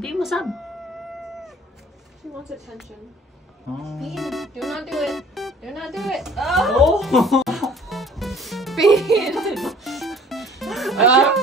Hindi mo sab. She wants attention. Oh. Bean, do not do it. Do not do it. Oh, Oh! Bean. Ah!